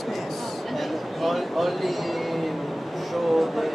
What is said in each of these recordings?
space. On, only show the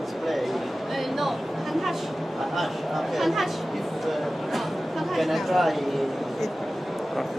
display. Uh, no, can touch. Hand touch, okay. Hand touch. If, uh, no, hand can I try? It,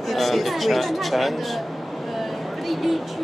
it's, it's, it's hand touch change. and uh, you need to,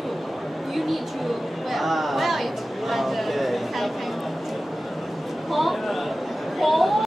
you need to wear, ah, wear it and uh, okay. uh, I can, can